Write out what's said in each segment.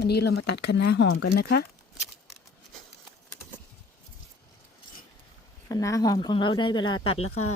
วันนี้เรามาตัดคะน้าหอมกันนะคะคะน้าหอมของเราได้เวลาตัดแล้วค่ะ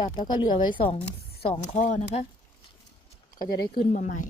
ตัดแล้วก็เหลือไว้สองสองข้อนะคะ ก็จะได้ขึ้นมาใหม่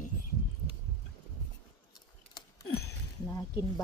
นากินใบ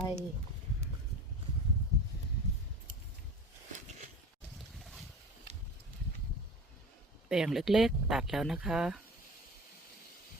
แปลงเล็กๆ ตัดแล้วนะคะ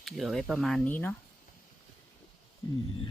เหลือไว้ประมาณนี้เนาะอืม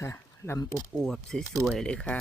ค่ะลำอวบๆสวย ๆ เลยค่ะ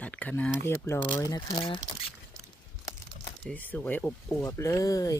ตัดคะน้าเรียบร้อยนะคะ สวยๆอบอวบเลย